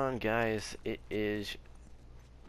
on, guys? It is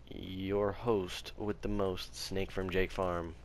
your host with the most, Snake from Jake Farm,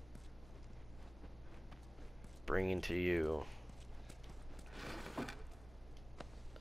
bringing to you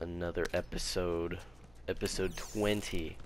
another episode, episode 20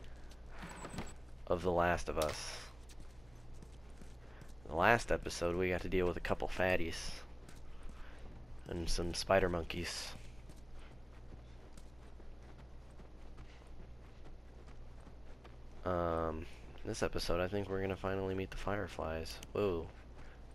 of The Last of Us. In The last episode, we got to deal with a couple fatties and some spider monkeys. Um, this episode, I think we're gonna finally meet the fireflies. Whoa,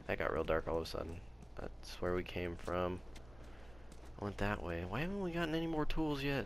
that got real dark all of a sudden. That's where we came from. I went that way. Why haven't we gotten any more tools yet?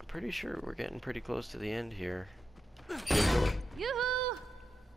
I'm pretty sure we're getting pretty close to the end here. Yoo-hoo!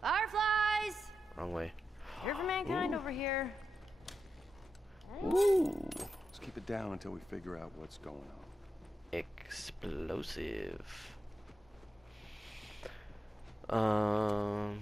Fireflies! Wrong way. Here for mankind Ooh. over here. Ooh, Let's keep it down until we figure out what's going on. explosive. Um.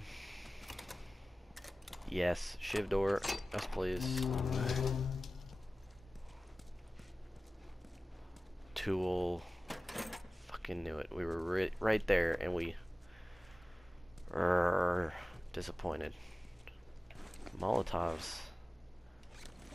Yes, shiv door. Yes, please. Tool. Fucking knew it. We were ri right there, and we. Err, disappointed. Molotovs.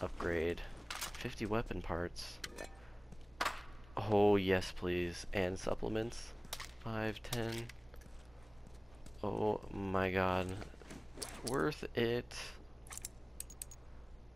Upgrade. 50 weapon parts. Oh, yes, please. And supplements. 5, 10. Oh my god. Worth it.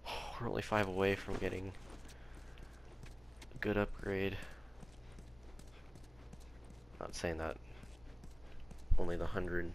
we're only 5 away from getting a good upgrade. Not saying that only the 100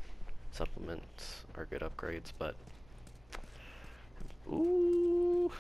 supplements are good upgrades, but... Ooh!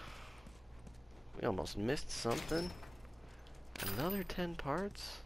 We almost missed something. Another 10 parts?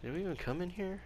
Did we even come in here?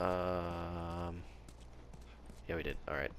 Um, yeah, we did. Alright.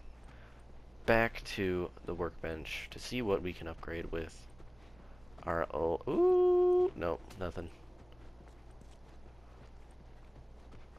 Back to the workbench to see what we can upgrade with our old... Ooh! No, nothing.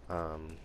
Um,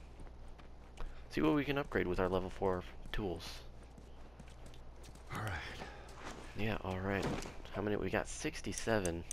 see what we can upgrade with our level 4 tools. All right. Yeah, alright. How many? We got 67.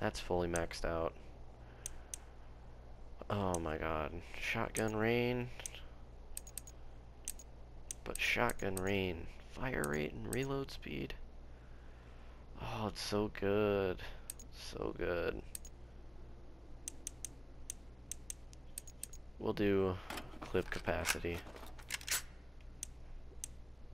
That's fully maxed out. Oh my god. Shotgun rain. But shotgun rain. Fire rate and reload speed. Oh, it's so good. So good. We'll do clip capacity.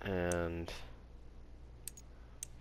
And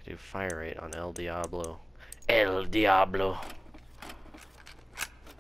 do fire rate on El Diablo. El Diablo.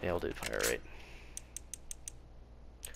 I'll do fire rate.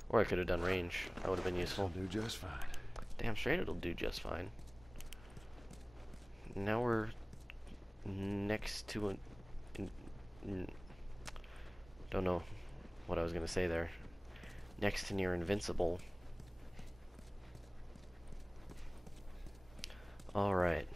Or I could have done range. That would have been useful. Do just fine. Damn straight it'll do just fine. Now we're next to an... in- in- don't know what I was gonna say there. Next to near invincible. Alright.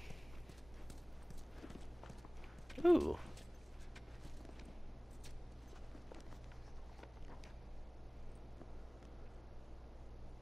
Ooh.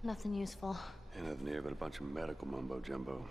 Nothing useful. Ain't nothing here but a bunch of medical mumbo jumbo.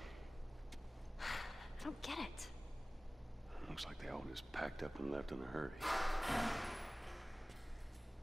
I don't get it. Looks like they all just packed up and left in a hurry.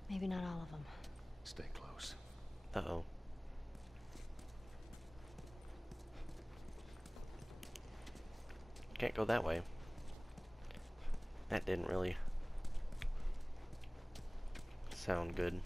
Maybe not all of them. Stay close. Uh-oh. Can't go that way. That didn't really sound good.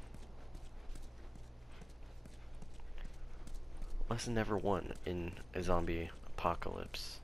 Lesson number one in a zombie apocalypse.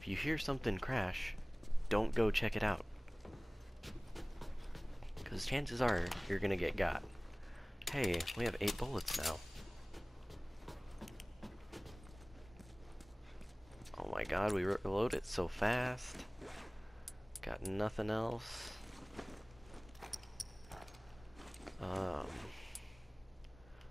If you hear something crash, don't go check it out. Because chances are you're gonna get got. Hey, we have eight bullets now. Oh my god, we reload it so fast. Got nothing else. Um,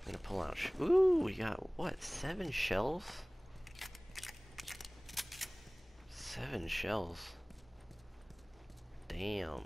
I'm gonna pull out. Ooh, we got what? Seven shells? Seven shells. Damn.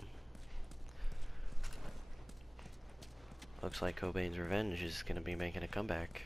Looks like Cobain's Revenge is gonna be making a comeback.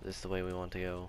Is this the way we want to go?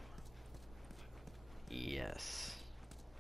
Yes.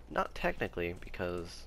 Not technically, because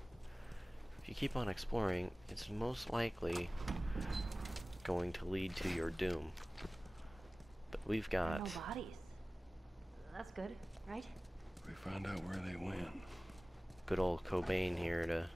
if you keep on exploring, it's most likely going to lead to your doom. But we've got... no bodies. That's good, right? We find out where they went. good old Cobain here to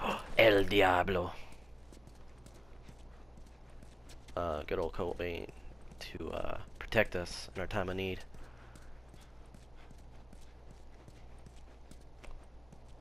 El Diablo. Uh, good old Cobain to uh, protect us in our time of need.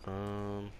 Um,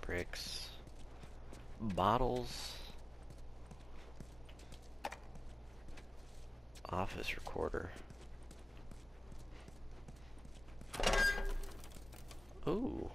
bricks, bottles, office recorder. Ooh.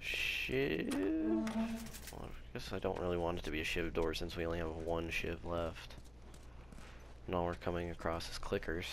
Shiv. Well, I guess I don't really want it to be a shiv door since we only have one shiv left. And all we're coming across is clickers.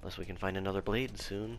Unless we can find another blade soon.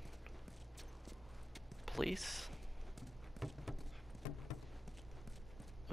Please?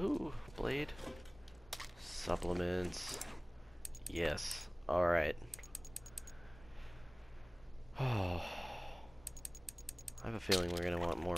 Ooh, blade. Supplements. Yes. Alright. Oh. I have a feeling we're gonna want more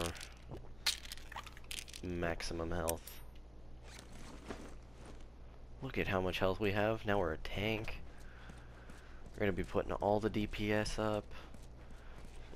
maximum health. Look at how much health we have. Now we're a tank. We're gonna be putting all the DPS up.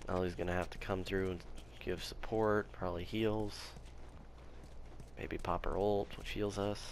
Ellie's gonna have to come through and give support, probably heals. Maybe pop her ult, which heals us.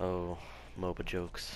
Oh, MOBA jokes.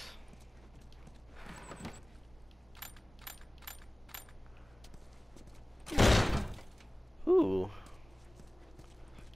Ooh.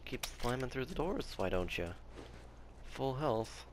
Keep slamming through the doors, why don't you? Full health.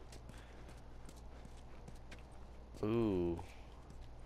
Ooh.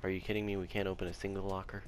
Are you kidding me? We can't open a single locker?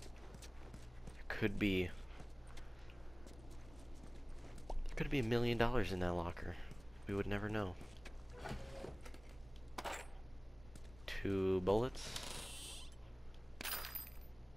Could be... There could be a million dollars in that locker. We would never know. Two bullets.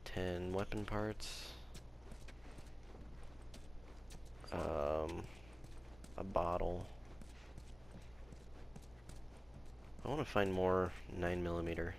Ten weapon parts. Um, a bottle. I want to find more 9 millimeter.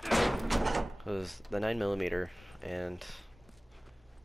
Because the 9 millimeter and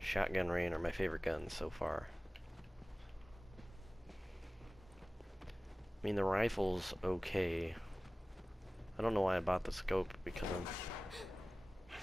shotgun rain are my favorite guns so far. I mean, the rifle's okay. I don't know why I bought the scope because I'm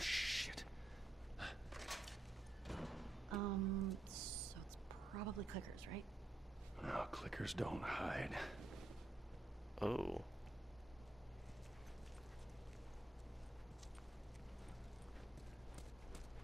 Shit. Um, so it's probably clickers, right? No, clickers don't hide. Oh.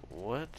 What?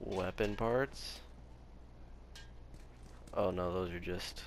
Weapon parts? Oh no, those are just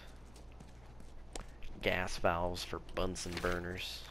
gas valves for Bunsen burners.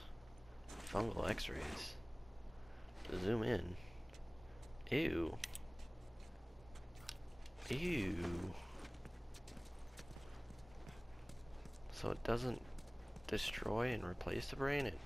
Fungal x-rays. Zoom in. Ew. Ew. So it doesn't destroy and replace the brain, it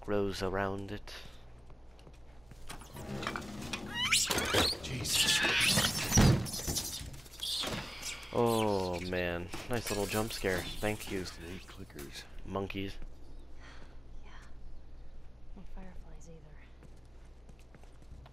grows around it. Jesus. Oh man, nice little jump scare. Thank you, They clickers. monkeys. Yeah. No fireflies either.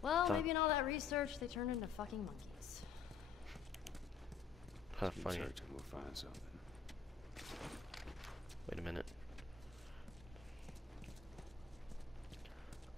Well, Thought- maybe in all that research, they turned into fucking monkeys. Huh, funny. we'll find something. Wait a minute.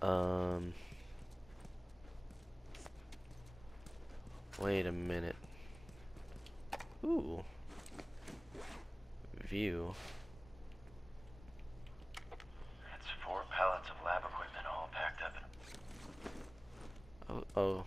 Um. Wait a minute. Ooh. View. That's four pallets of lab equipment all packed up. Oh, oh.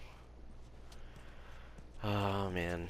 Oh, man.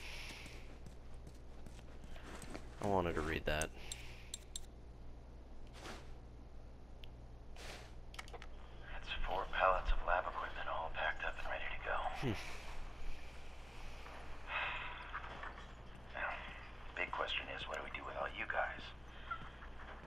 I wanted to read that. That's four pallets of lab equipment all packed up and ready to go. now, big question is, what do we do with all you guys?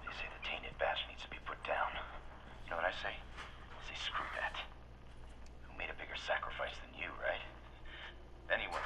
They say the tainted batch needs to be put down. You know what I say? I say screw that. Who made a bigger sacrifice than you, right? Anyway,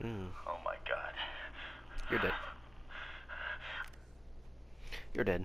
Hmm. Oh my god. You're dead. You're dead.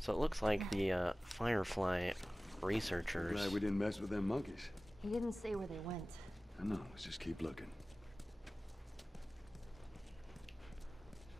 So it looks like the uh, Firefly researchers. Glad we didn't mess with them monkeys. He didn't say where they went. I know. Let's just keep looking.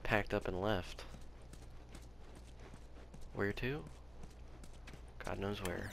packed up and left. Where to? God knows where.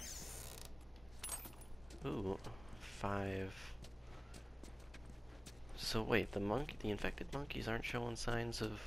Ooh, five. So wait, the monkey, the infected monkeys aren't showing signs of.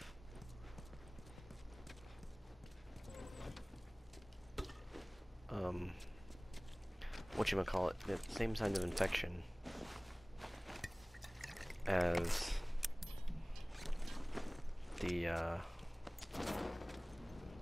Um, what you call it? The same signs of infection as the uh,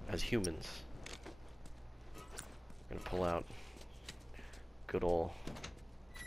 as humans. I'm gonna pull out good old.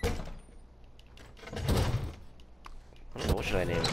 I don't know what should I name it?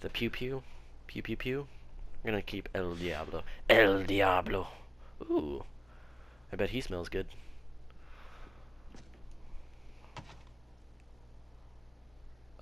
The pew pew, pew pew pew. I'm gonna keep El Diablo. El Diablo. Ooh, I bet he smells good.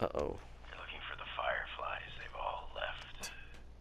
Uh oh. You're looking for the fireflies. They've all left.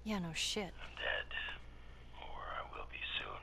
Yeah, no shit. I'm dead. Or I will be soon.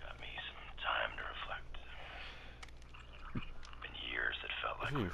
Got me some time to reflect. Been years that felt like Hmm.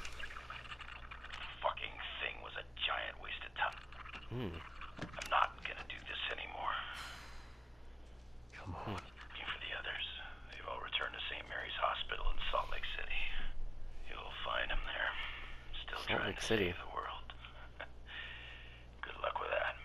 fucking thing was a giant waste of time. Hmm. I'm not gonna do this anymore. Come on. Looking for the others. They've all returned to St. Mary's Hospital in Salt Lake City. You'll find them there. Still Salt trying Lake to City. save the world. Good luck with that.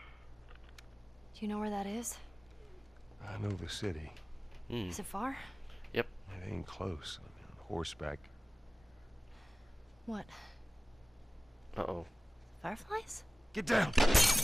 Do you know where that is? I know the city. Hmm. Is it far? Yep. It ain't close. I mean, on horseback. What? Uh oh. Fireflies? Get down!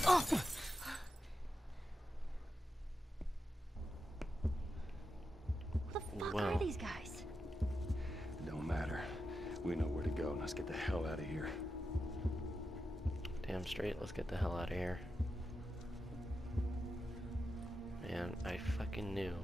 Oh! What the fuck Wow. are these guys? It don't matter. We know where to go. Let's get the hell out of here. Damn straight, let's get the hell out of here. Man, I fucking knew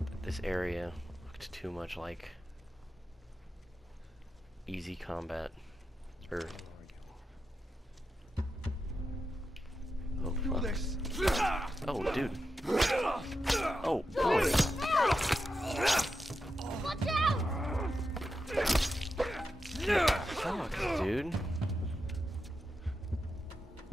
that this area looked too much like easy combat. Or Oh fuck. Oh dude.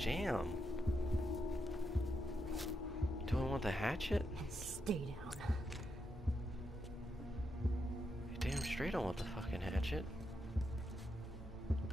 Jam. Do I want the hatchet? Stay down. Damn straight I want the fucking hatchet.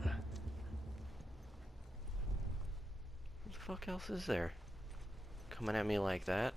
What the fuck else is there? Coming at me like that?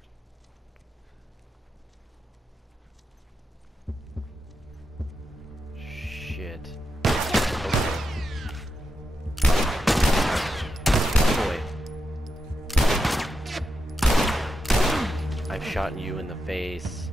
In the face.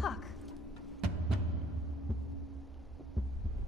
Fuck.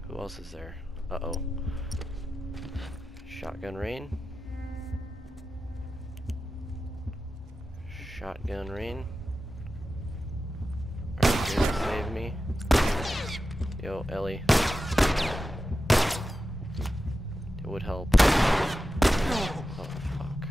Who else is there? Uh-oh. Shotgun rain. Shotgun rain. Are you here to save me? Yo, Ellie. It would help. Oh, fuck.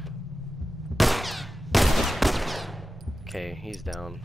Okay, he's down.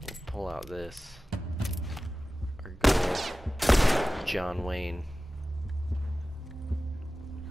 We'll pull out this. Our good John Wayne.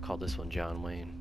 Call this one John Wayne.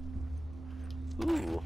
Ooh.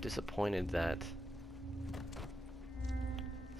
Disappointed that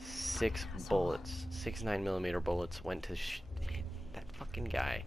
six bullets, six nine millimeter bullets went to sh hit that fucking guy.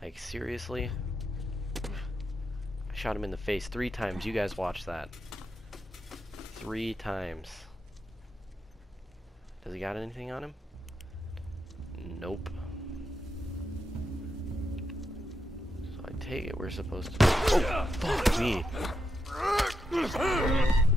Like seriously? Shot him in the face three times. You guys watch that. Three times. Does he got anything on him? Nope. So I take it we're supposed to. Oh, fuck me.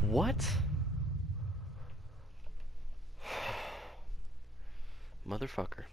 What? Motherfucker.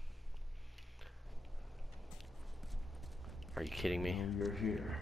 Are you kidding me? You're here.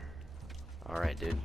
Alright, dude.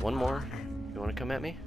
One more. You want to come at me?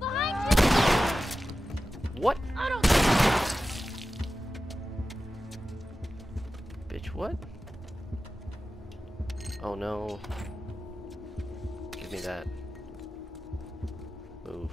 Behind you! What? I don't. Bitch, what? Oh no. Give me that. Move.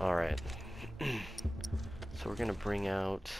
Alright. Gonna bring out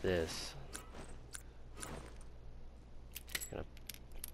this. Gonna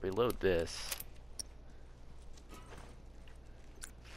reload this.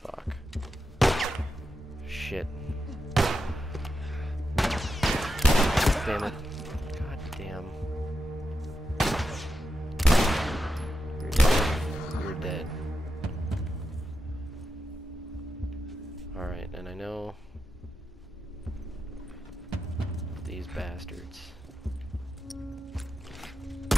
Fuck. Shit. Damn it.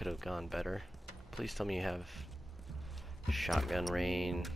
Could have gone better. Please tell me you have shotgun rain.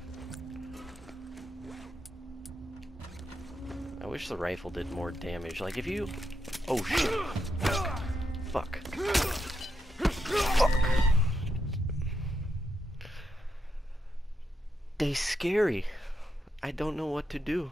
I wish the rifle did more damage. Like if you... Oh shit. Fuck. Fuck. They scary. I don't know what to do.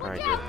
Alright, good.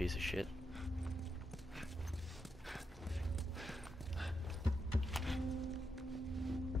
Piece of shit.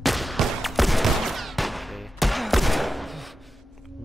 Okay.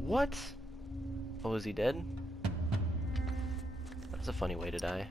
What? Oh, is he dead? That's a funny way to die.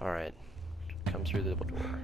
Alright. Come through the door.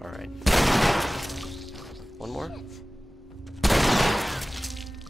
Alright. One more?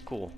Cool.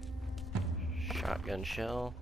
Shotgun shell.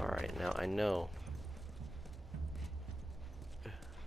Alright, now I know.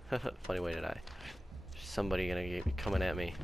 Funny way to die. Somebody gonna be coming at me.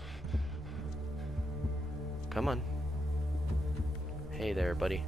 Come on. Hey there, buddy.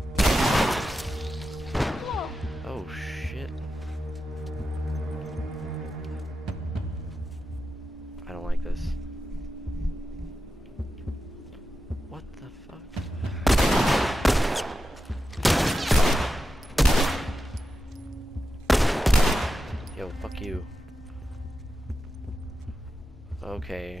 Okay.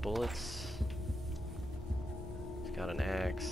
Bullets. He's got an axe.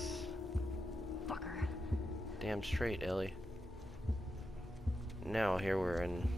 Fucker. Damn straight, Ellie. Now here we're in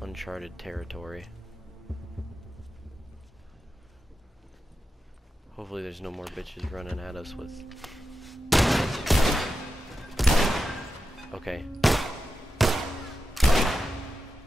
uncharted territory. Hopefully there's no more bitches running at us with... Okay.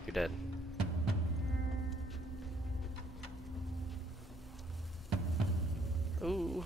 You're dead. Ooh.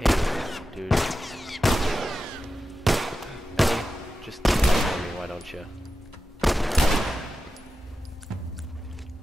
Hey, dude. Ellie, just tell me, why don't you?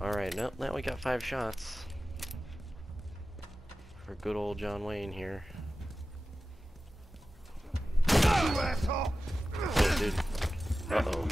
Alright, no, now we got five shots. For good old John Wayne here. Oh, dude. Uh-oh.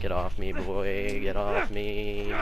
Get off me, boy. Get off me.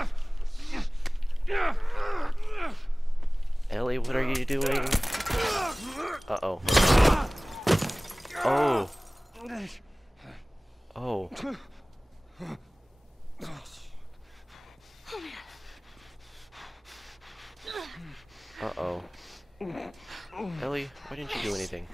Ellie, what are you doing? Uh-oh. Oh. Oh. Uh-oh. Ellie, why didn't you do anything?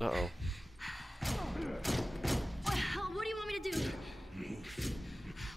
Uh-oh. What, what do you want me to do?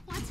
What?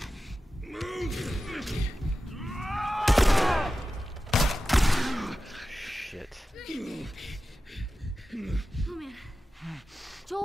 I'm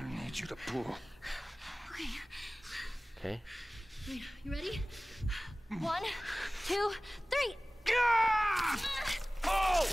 gonna need you to pull. Okay. Okay. Wait, you ready? One, two, three. Oh!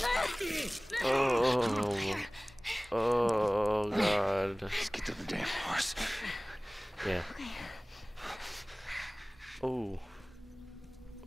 oh. Oh god. Let's get to the damn horse. Yeah. Oh.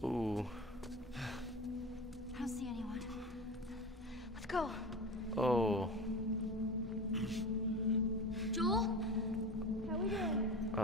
Ooh. I don't see anyone. Let's go.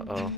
Doing? Uh oh.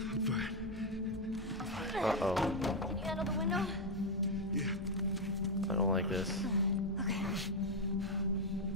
I'm fine. Uh oh. Can you handle the window? Yeah. I don't like this. Okay.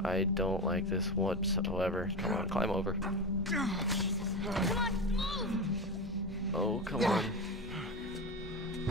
I don't like this whatsoever. Come on, climb over. Jesus. Come on, move! Oh, come on.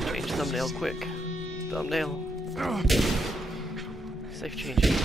Change thumbnail quick. Thumbnail. Safe changing.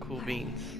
Cool beans.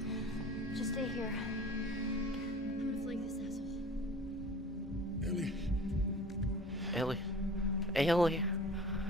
Ellie.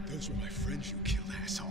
those were my friends you killed, asshole.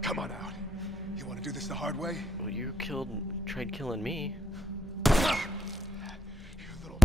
Come on out. You want to do this the hard way? Well, you killed, tried killing me. You little.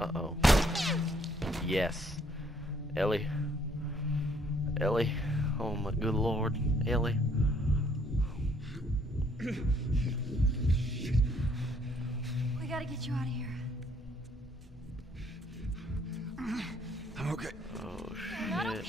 Uh-oh. Yes. Ellie. Ellie. Oh my good lord. Ellie. We gotta get you out of here. I'm okay. Oh shit. okay,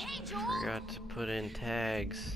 Forgot to put in tags.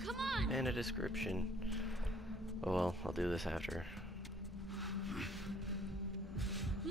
And a description. Oh well, I'll do this after.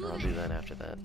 Or I'll do that after that.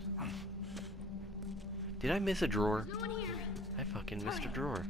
Did I miss a drawer? No. I fucking missed a drawer.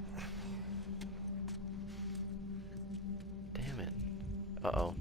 Damn it. Uh-oh.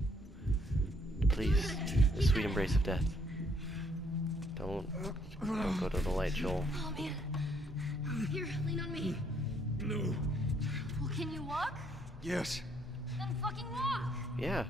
Please, the sweet embrace of death. Don't, don't go to the light, Joel. Oh man. Here, lean on me. No. Well, can you walk? Yes. Then fucking walk. Yeah,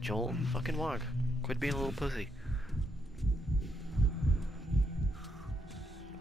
Joel, fucking walk. Quit being a little pussy.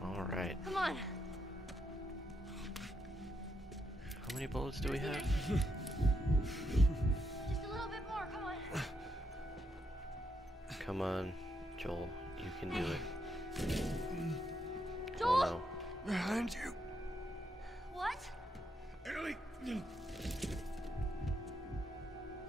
Alright, Come on. how many bullets do we have? Just a little bit more. Come on. Come on, Joel, you can do it. Joel. Oh no. Behind you. What? Ellie.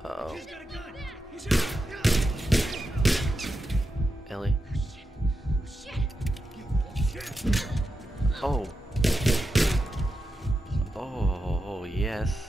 Uh-oh. He's got a gun. Back. He's here. Ellie. Oh oh, oh. oh, yes.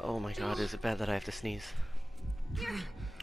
Oh my god, is it bad that I have to sneeze? Here.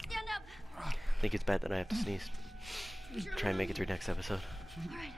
Stand up. I think it's bad that I have to sneeze. Try and make it through next episode. All right.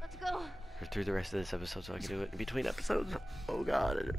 Let's go. Or through the rest of this episode so I can do it in between episodes. Oh god.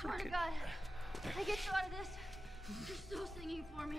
Swear to God, I get you out of this. You're so singing for me.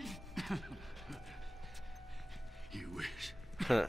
You wish.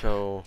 so,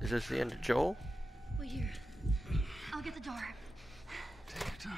is this the end of Joel? Wait here. I'll get the door. Take your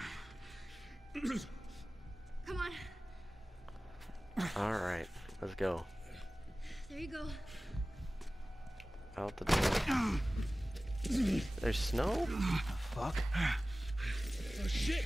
time. Come on. Alright, let's go. There you go. Out the door. There's snow? Fuck. Oh shit.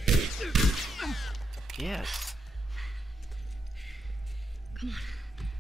Yes. Come on.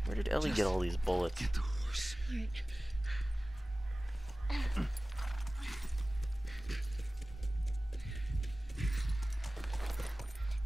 Where did Ellie get all these bullets? Get the horse. All right.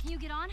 Can you get on?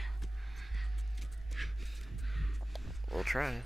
We'll try.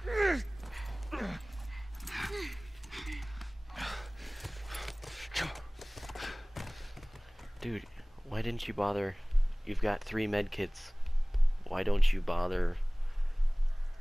Dude, why didn't you bother? You've got three med kits. Why don't you bother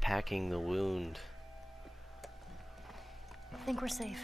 packing the wound? I think we're safe.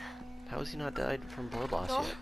How has he not died from blood loss Joel? yet?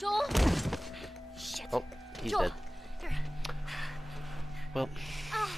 Joel? Shit. Oh, he's Joel. dead. Here. Well, Ah,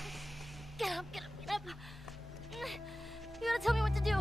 get up, get up, get up. You gotta tell me what to do.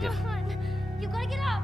Yep. Come on. You gotta get up.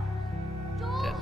Joel. Yes.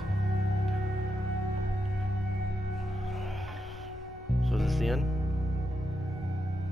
So is this the end?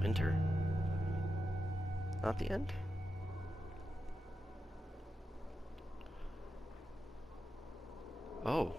Enter. Not the end? Oh,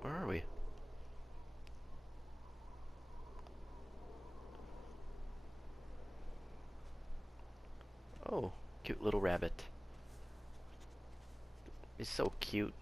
where are we? Oh, cute little rabbit. It's so cute.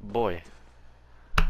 Boy.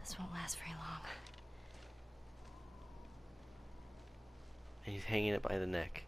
This won't last very long. And he's hanging it by the neck.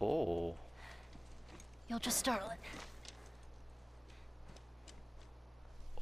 Oh. You'll just startle it.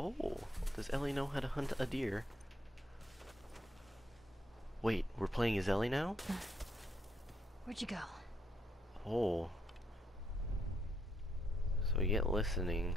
Oh. Does Ellie know how to hunt a deer? Wait, we're playing as Ellie now? Where'd you go? Oh. So we get listening.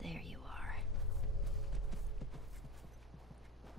There you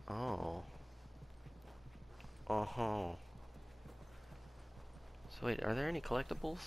are. Oh. Uh-huh. So wait, are there any collectibles?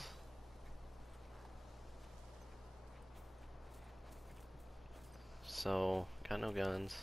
So, got no guns.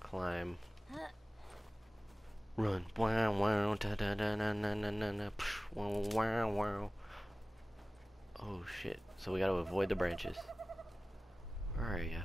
Climb. Run. Wow wow da da da na na na psh, wow wow wow. Oh shit. So we gotta avoid the branches. Where are ya?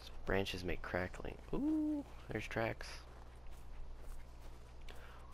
These branches make crackling. Ooh, there's tracks.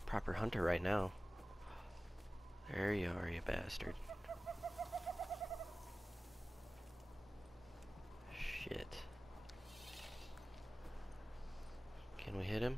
Proper hunter right now. There you are, you bastard. Shit. Can we hit him?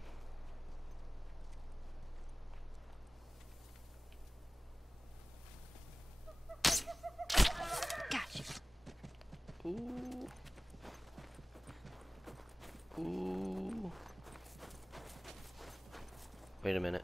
Gotcha. Ooh. Ooh. Wait a minute.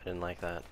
I didn't like that.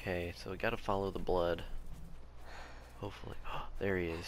Okay, so we gotta follow the blood. Hopefully. there he is.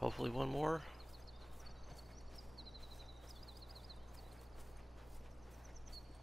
Hopefully one more.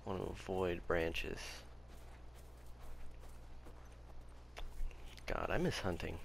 want to avoid branches. God, I miss hunting.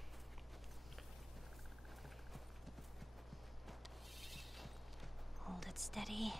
Hold it steady.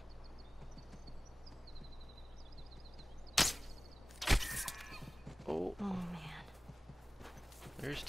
Oh, Oh man.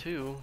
Two.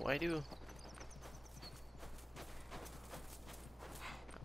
Why do...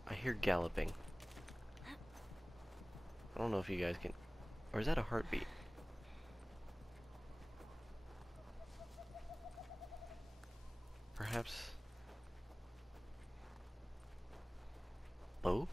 I hear galloping. I don't know if you guys can... Or is that a heartbeat? Perhaps... Both?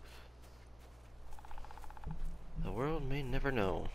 The world may never know.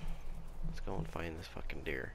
Let's go and find this fucking deer.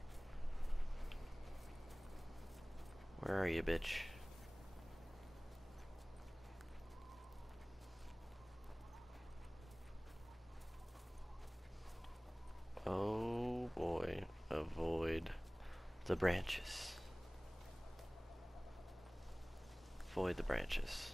Where are you, bitch? Oh boy, avoid the branches. Avoid the branches.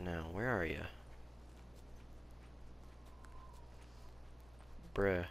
Now, where are you? Bruh. Where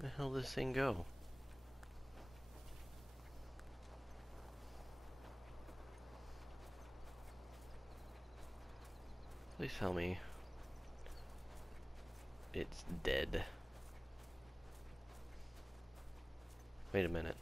the hell does this thing go? Please tell me it's dead. Wait a minute.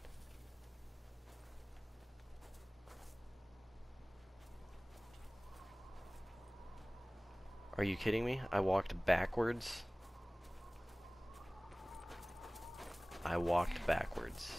Are you kidding me? I walked backwards. I walked backwards.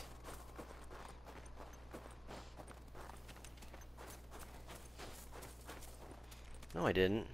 No, I didn't.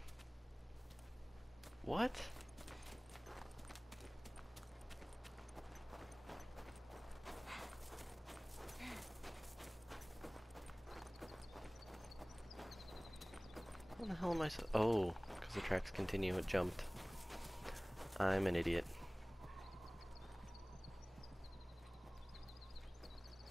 What? What the hell am I so- Oh, because the tracks continue. It jumped. I'm an idiot.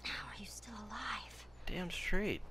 How are you still alive? Damn straight.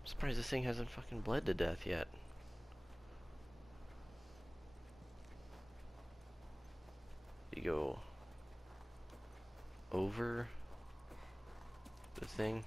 I'm surprised this thing hasn't fucking bled to death yet. You go over the thing.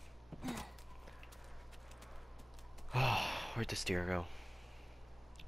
Where'd the steer go?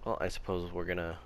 Well, I suppose we're gonna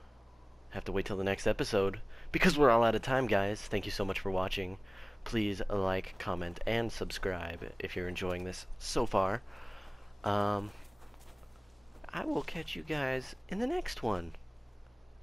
have to wait till the next episode because we're all out of time, guys. Thank you so much for watching. Please like, comment, and subscribe if you're enjoying this so far. Um, I will catch you guys in the next one.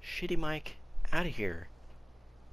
Shitty Mike out of here.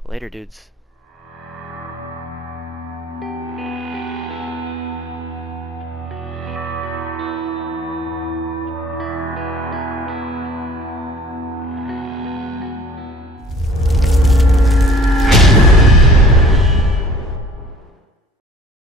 Later, dudes.